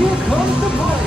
Here comes the ball.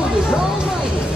Groove is almighty.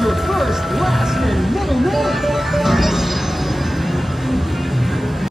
Your first, last, name.